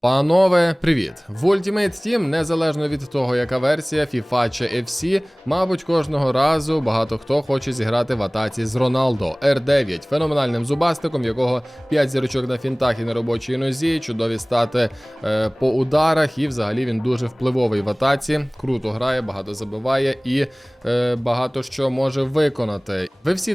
Панове, привіт! В Ultimate Team, незалежно від того, яка версія FIFA чи FC, мабуть, кожного разу багато хто хоче зіграти в атаці з Роналдо R9, феноменальним зубастиком, якого 5 зірочок на фінтах і на робочій нозі, чудові стати е, по ударах, і взагалі він дуже впливовий в атаці. Круто грає, багато забиває і е, багато що може виконати. В FC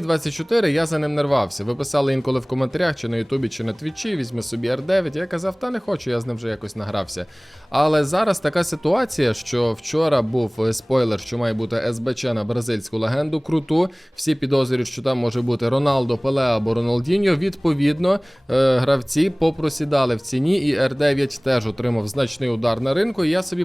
24 я за ним не рвався. Ви писали інколи в коментарях, чи на Ютубі, чи на Твічі, візьми собі R9. Я казав, та не хочу, я з ним вже якось награвся. Але зараз така ситуація, що вчора був е, спойлер, що має бути СБЧ на бразильську легенду круту. Всі підозрюють, що там може бути Роналдо, Пеле або Роналдіньо. Відповідно, е, гравці попросідали в ціні, і R9 теж отримав значний удар на ринку. І я собі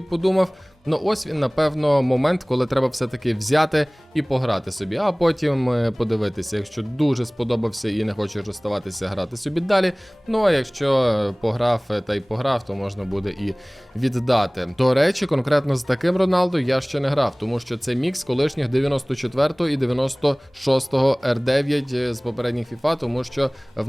подумав. Ну, ось він, напевно, момент, коли треба все-таки взяти і пограти собі, а потім е, подивитися, якщо дуже сподобався і не хочеш розставатися, грати собі далі. Ну а якщо е, пограв е, та й пограв, то можна буде і віддати. До речі, конкретно з таким Роналдо я ще не грав, тому що це мікс колишніх 94 і 96 R9 е, з попередніх FIFA, тому що в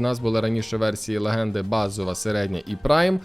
нас були раніше версії легенди базова, середня і. Е,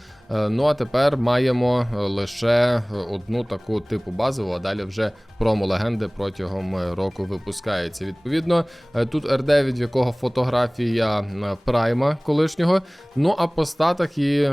Ну а тепер маємо лише одну таку типу базову, а далі вже промо-легенди протягом е, року випускається. Відповідно, е, тут R9, в якого фотографія е, прайма колишнього. Ну а по статах і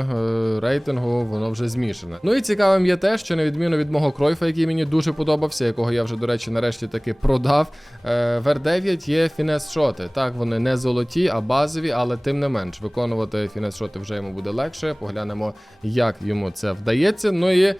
рейтингу воно вже змішане. Ну і цікавим є те, що на відміну від мого Кройфа, який мені дуже подобався, якого я вже, до речі, нарешті таки продав. В R9 є фінес-шоти. Так, вони не золоті, а базові, але тим не менш, виконувати фінес-шоти вже йому буде легше. Поглянемо, як йому це вдається. Ну і.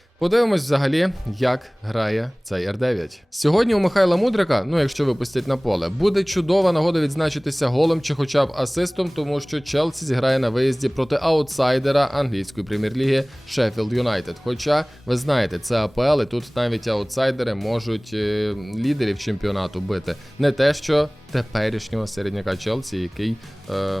Подивимось взагалі, як грає цей R9. Сьогодні у Михайла Мудрика, ну якщо випустять на поле, буде чудова нагода відзначитися голом чи хоча б асистом, тому що Челсі зіграє на виїзді проти аутсайдера англійської прем'єр-ліги Шеффілд Юнайтед. Хоча ви знаєте, це АПЛ, і тут навіть аутсайдери можуть е, лідерів чемпіонату бити. Не те, що теперішнього середняка Челсі, який е,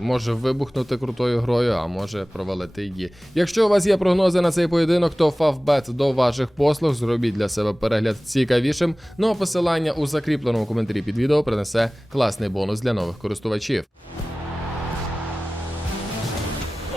може вибухнути крутою грою, а може провалити її. Якщо у вас є прогнози на цей поєдинок, то Фавбет до ваших послуг зробіть для себе перегляд цікавішим. Ну а посилання у закріпленому коментарі під відео принесе класний бонус для нових користувачів.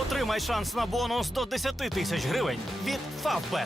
Отримай шанс на бонус до 10 тисяч гривень від Favbet.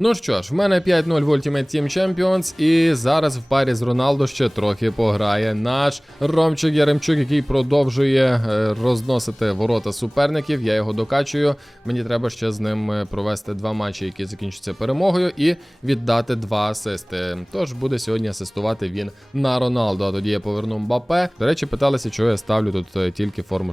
Ну що ж, в мене 5-0 в Ultimate Team Champions, і зараз в парі з Роналдо ще трохи пограє наш Ромчик Яремчук, який продовжує е, розносити ворота суперників. Я його докачую. Мені треба ще з ним е, провести два матчі, які закінчаться перемогою, і віддати два асисти. Тож буде сьогодні асистувати він на Роналдо. А тоді я поверну Мбапе. До речі, питалися, чого я ставлю тут е, тільки форму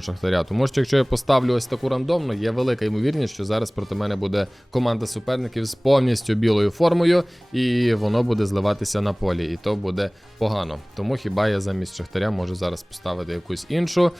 Шахтаря. Тому що якщо я поставлю ось таку рандомну, є велика ймовірність, що зараз проти мене буде команда суперників з повністю білою формою, і воно буде зливатися на полі, і то буде погано. Тому хіба я замість Шахтаря можу зараз поставити якусь іншу. Е,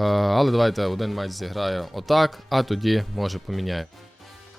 але давайте один матч зіграю отак, а тоді може поміняю.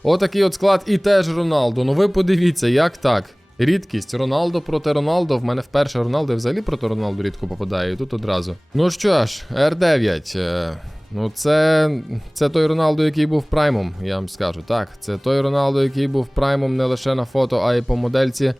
Отакий от склад і теж Роналдо. Ну ви подивіться, як так. Рідкість Роналдо проти Роналдо. В мене вперше Роналдо взагалі проти Роналдо рідко попадає. І тут одразу. Ну що ж, R9. Ну, це, це той Роналдо, який був праймом, я вам скажу. Так, це той Роналдо, який був праймом не лише на фото, а й по модельці.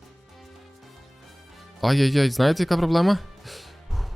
Ай-яй-яй, знаєте, яка проблема?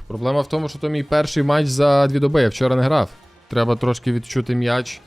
Проблема в тому, що то мій перший матч за дві доби. Я вчора не грав. Треба трошки відчути м'яч.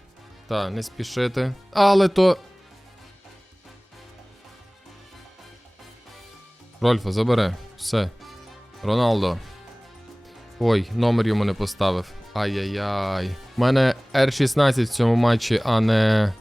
Та, не спішити. Але то. Рольфа, забере. Все. Роналдо. Ой, номер йому не поставив. Ай-яй-яй. У мене R16 в цьому матчі, а не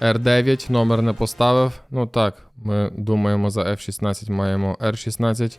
R9. Номер не поставив. Ну так, ми думаємо за F16, маємо R16.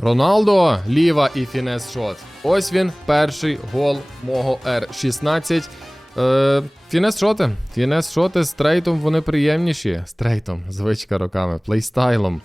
Роналдо, ліва і фінес шот. Ось він, перший гол мого R16. Е, фінес шоти. Фінес шоти з трейтом вони приємніші. З трейтом, звичка роками, плейстайлом.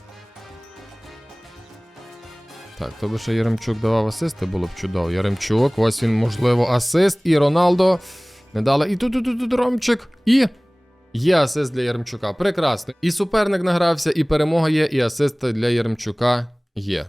Так, то би ще Яремчук давав асисти, було б чудово. Яремчук, ось він, можливо, асист. І Роналдо. Не дали. І тут, тут, тут, тут Ромчик. І. Є асист для Яремчука. Прекрасно. І суперник награвся, і перемога є, і асист для Яремчука є.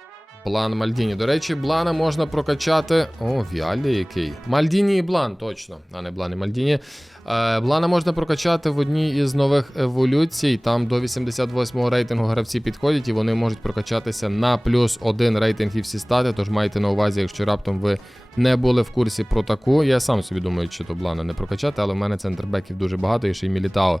Блан Мальдіні. До речі, Блана можна прокачати. О, Віалі який. Мальдіні і Блан, точно. А не Блан і Мальдіні. Е, Блана можна прокачати в одній із нових еволюцій. Там до 88-го рейтингу гравці підходять і вони можуть прокачатися на плюс один рейтинг і всі стати. Тож майте на увазі, якщо раптом ви не були в курсі про таку. Я сам собі думаю, чи то Блана не прокачати, але в мене центрбеків дуже багато, і ще й Мілітао.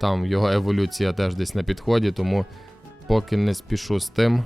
Там його еволюція теж десь на підході, тому поки не спішу з тим.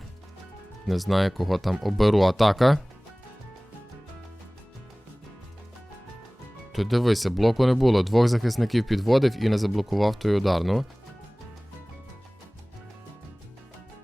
Не знаю, кого там оберу. Атака. То дивися, блоку не було. Двох захисників підводив і не заблокував той удар. Ну.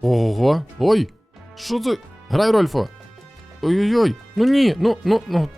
Ого. Ой! Що це? Грай, Рольфо! Ой-ой-ой! Ну ні! Ну, ну, ну.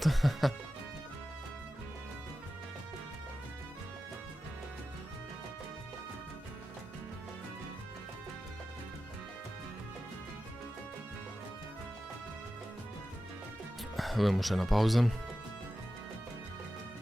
Вимушена пауза.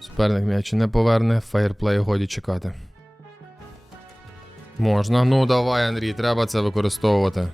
Суперник м'яч не поверне, фейерплей годі чекати. Можна. Ну давай, Андрій, треба це використовувати.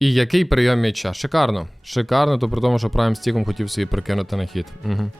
І який прийом м'яча? Шикарно. Шикарно, то при тому, що прайм стіком хотів собі прикинути на хід. Угу.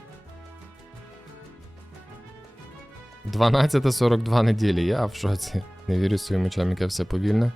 12.42 неділі. Я в шоці. Не вірю своїм очам, яке все повільне.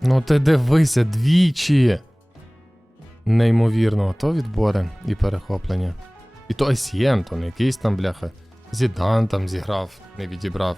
Ну ти дивися двічі. Неймовірно, то відбори і перехоплення. І то Есьєн, то не якийсь там, бляха. Зідан там зіграв, не відібрав.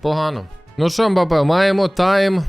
Погано. Ну що, Мбапе, маємо тайм.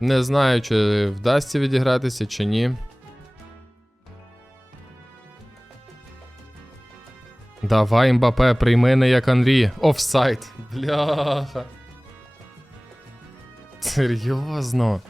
Не знаю, чи вдасться відігратися, чи ні. Давай, Мбапе, прийми не як Анрі. Офсайд. Бляха. Серйозно.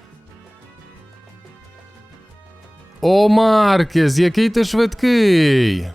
О, Маркес, який ти швидкий.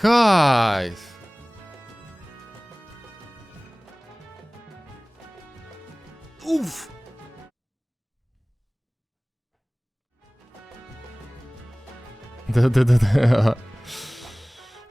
Кайф. Уф. Да-да-да.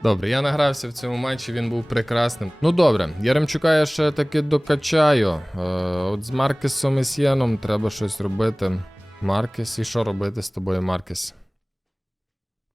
Добре, я награвся в цьому матчі, він був прекрасним. Ну добре, Яремчука я ще таки докачаю. Е, от з Маркесом і Сєном треба щось робити. Маркес, і що робити з тобою, Маркес?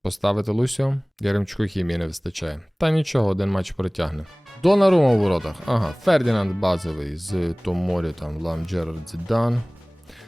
Поставити Лусіо? Яремчуку хімії не вистачає. Та нічого, один матч протягне. Донарума у воротах. Ага, Фердінанд базовий з Томорі, там Лам Джерард Зідан.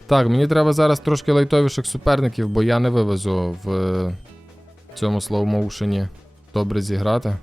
Так, мені треба зараз трошки лайтовіших суперників, бо я не вивезу в е, цьому слоумоушені добре зіграти.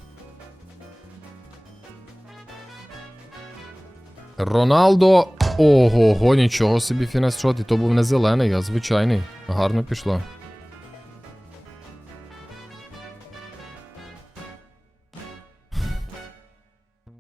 Роналдо. Ого, нічого собі фінес-шот. І то був не зелений, а звичайний. Гарно пішло.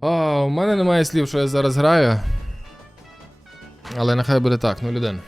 А, у мене немає слів, що я зараз граю. Але нехай буде так, 0-1.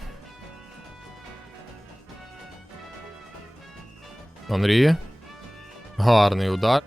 Анрі. Гарний удар.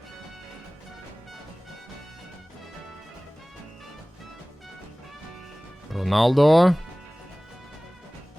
Роналдо.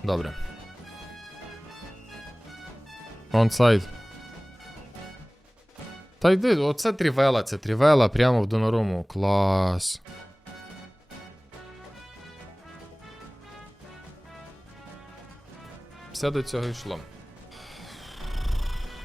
Добре. Онсайд. Та йди, оце трівела, це трівела прямо в Доноруму. Клас. Все до цього йшло.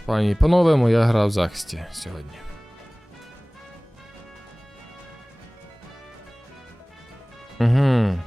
Пані і панове, моя гра в захисті сьогодні. Угу.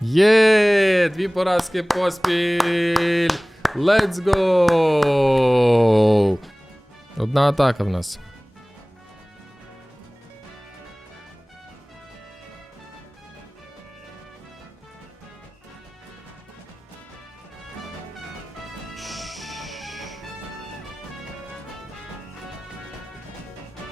Є! Дві поразки поспіль! Let's go! Одна атака в нас.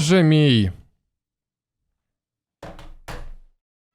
Боже мій!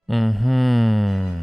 Угу.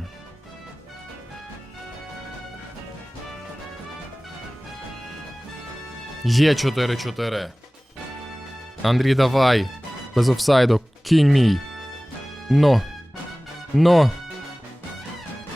Є 4-4. Андрій, давай. Без офсайду. Кінь мій. Но. Но.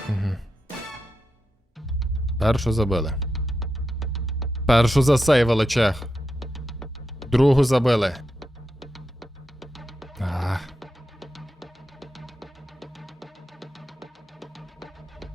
Угу. Першу забили. Першу засейвили чех. Другу забили.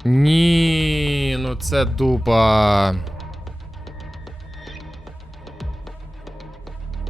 Ні, ну це дупа.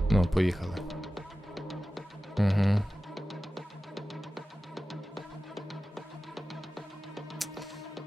Ну, поїхали. Угу.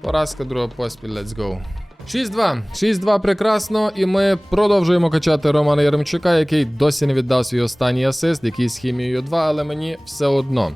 Поразка друга поспіль, let's go. 6-2. 6-2 прекрасно, і ми продовжуємо качати Романа Яремчука, який досі не віддав свій останній асист, який з хімією 2, але мені все одно.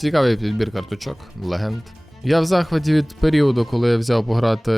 Цікавий підбір карточок, легенд. Я в захваті від періоду, коли я взяв пограти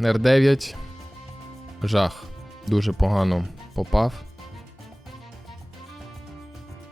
R9. Жах. Дуже погано попав.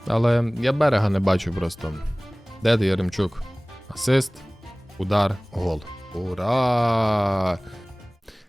Але я берега не бачу просто. Де ти, Яремчук? Асист, удар, гол. Ура!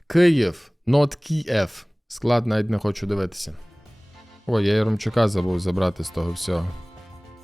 Київ, not Київ. Склад навіть не хочу дивитися. Ой, я Яремчука забув забрати з того всього.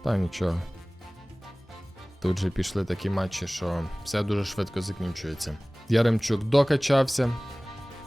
Та нічого. Тут же пішли такі матчі, що все дуже швидко закінчується. Яремчук докачався.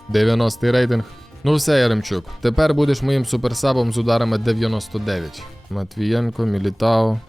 90-й рейтинг. Ну все, Яремчук, тепер будеш моїм суперсабом з ударами 99. Матвієнко, Мілітао.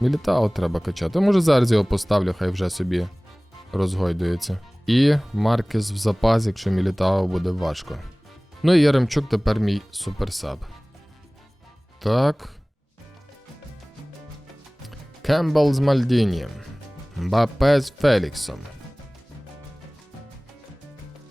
Мілітао треба качати. Може зараз його поставлю, хай вже собі розгойдується. І Маркес в запас, якщо Мілітао буде важко. Ну і Яремчук тепер мій суперсаб. Так. Кембл з Мальдіні. Мбапе з Феліксом.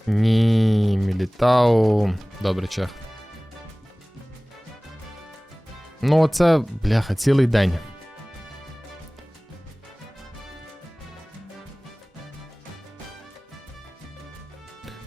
Ні, Мілітау. Добре, чех. Ну, це, бляха, цілий день.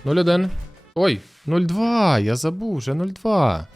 Нуль один. Ой, 0-2, я забув, вже 0-2.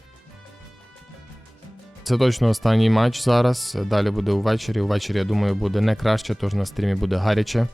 Це точно останній матч зараз. Далі буде увечері. Увечері, я думаю, буде не краще, тож на стрімі буде гаряче.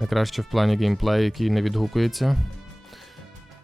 Не краще в плані геймплею, який не відгукується.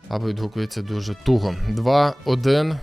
Або відгукується дуже туго. 2-1.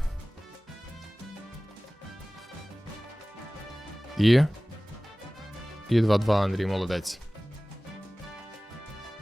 І. І 2-2, Андрій, молодець.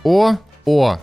О! О!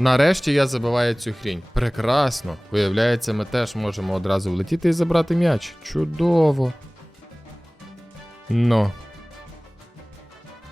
Нарешті я забиваю цю хрінь. Прекрасно. Виявляється, ми теж можемо одразу влетіти і забрати м'яч. Чудово. Ну.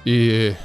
І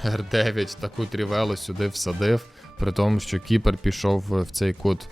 R9 таку трівелу сюди всадив, при тому, що кіпер пішов в цей кут.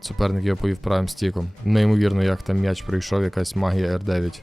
Суперник його повів правим стіком. Неймовірно, як там м'яч прийшов, якась магія R9.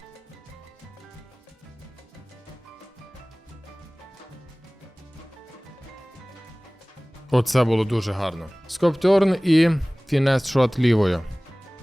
Оце було дуже гарно. Скоптерн і фінес шот лівою.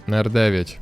На R9.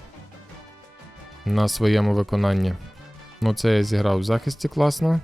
На своєму виконанні. Ну, це я зіграв в захисті класно.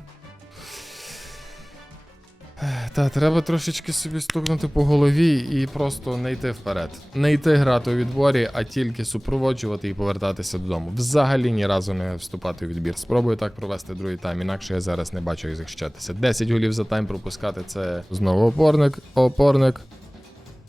Та, треба трошечки собі стукнути по голові і просто не йти вперед. Не йти грати у відборі, а тільки супроводжувати і повертатися додому. Взагалі ні разу не вступати у відбір. Спробую так провести другий тайм, інакше я зараз не бачу, як захищатися. 10 голів за тайм пропускати це знову опорник, опорник.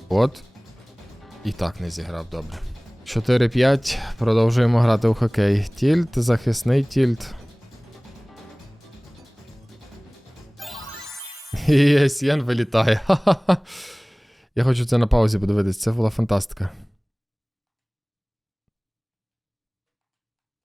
От. І так не зіграв добре. 4-5. Продовжуємо грати у хокей. Тільт, захисний тільт. І ЄСЄН вилітає. Я хочу це на паузі подивитись. Це була фантастика.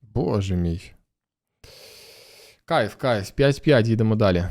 Боже мій. Кайф, кайф. 5-5, їдемо далі.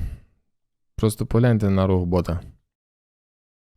Просто погляньте на рух бота.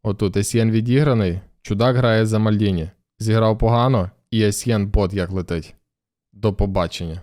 Отут Есєн відіграний. Чудак грає за Мальдіні. Зіграв погано, і Есєн бот як летить. До побачення.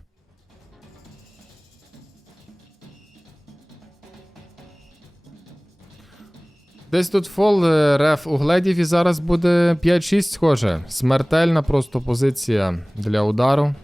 Десь тут фол е, реф угледів і зараз буде 5-6 схоже. Смертельна просто позиція для удару.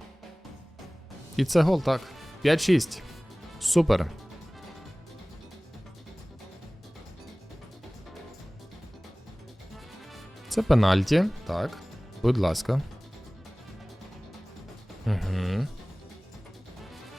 І це гол, так. 5-6. Супер. Це пенальті. Так. Будь ласка. Угу.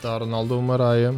Та Роналдо вмирає.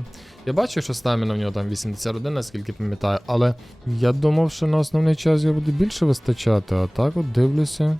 Я бачу, що стаміна в нього там 81, наскільки пам'ятаю, але я думав, що на основний час його буде більше вистачати, а так от дивлюся.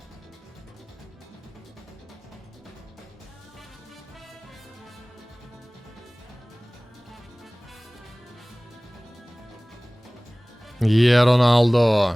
Є Роналдо.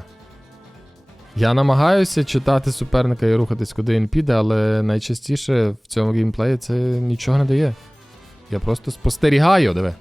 Я намагаюся читати суперника і рухатись, куди він піде, але найчастіше в цьому геймплеї це нічого не дає. Я просто спостерігаю, диви.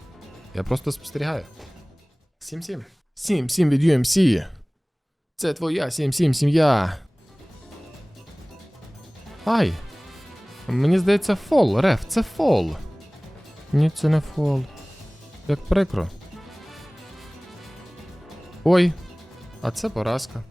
Я просто спостерігаю. 7-7. 7-7 від UMC. Це твоя 7-7 сім'я. Ай. Мені здається, фол, реф, це фол. Ні, це не фол. Як прикро. Ой. А це поразка.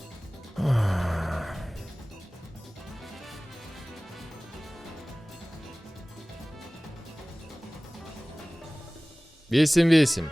Вісім-вісім.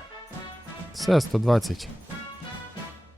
Все, 120.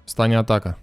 Остання атака.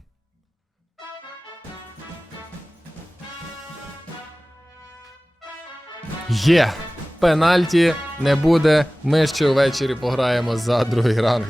Є! Пенальті не буде. Ми ще ввечері пограємо за другий ранг.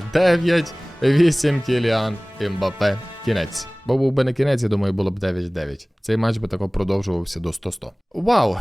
9-8 Кіліан Імбапе. Кінець. Бо був би не кінець, я думаю, було б 9-9. Цей матч би тако продовжувався до 100-100. Вау!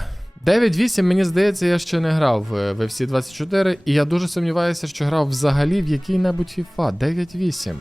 9-8, мені здається, я ще не грав в FC 24, і я дуже сумніваюся, що грав взагалі в який-небудь FIFA. 9-8.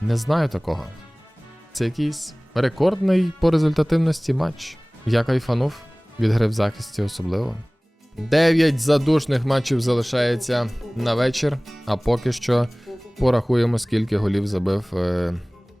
Не знаю такого. Це якийсь рекордний по результативності матч. Я кайфанув від гри в захисті особливо. 9 задушних матчів залишається на вечір, а поки що порахуємо, скільки голів забив е,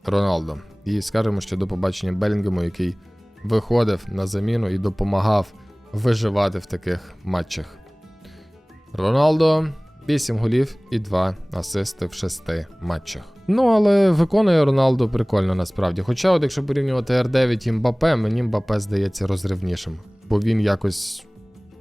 Роналдо. І скажемо ще до побачення Белінгему, який виходив на заміну і допомагав виживати в таких матчах. Роналдо 8 голів і 2 асисти в 6 матчах. Ну, але виконує Роналдо прикольно насправді. Хоча, от якщо порівнювати R9 і Мбапе, мені Мбапе здається розривнішим, бо він якось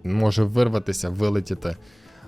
може вирватися, вилетіти.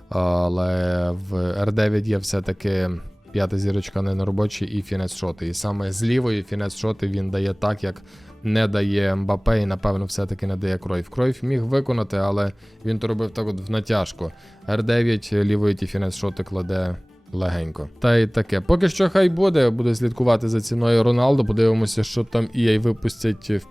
Але в R9 є все-таки п'ята зірочка не на робочій і фінес шоти. І саме з лівої фінес шоти він дає так, як не дає Мбапе, і напевно все-таки не дає Кройф. Кройф міг виконати, але він то робив так от в натяжку. Р9 лівий ті фінес шоти кладе легенько. Та й таке. Поки що хай буде, буде слідкувати за ціною Роналду. Подивимося, що там EA випустять в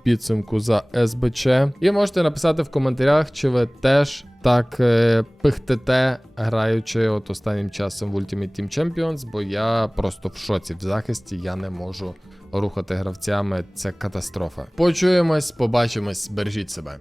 підсумку за СБЧ. І можете написати в коментарях, чи ви теж так е, пихтете, граючи от останнім часом в Ultimate Team Champions, бо я просто в шоці в захисті, я не можу рухати гравцями. Це катастрофа. Почуємось, побачимось, бережіть себе.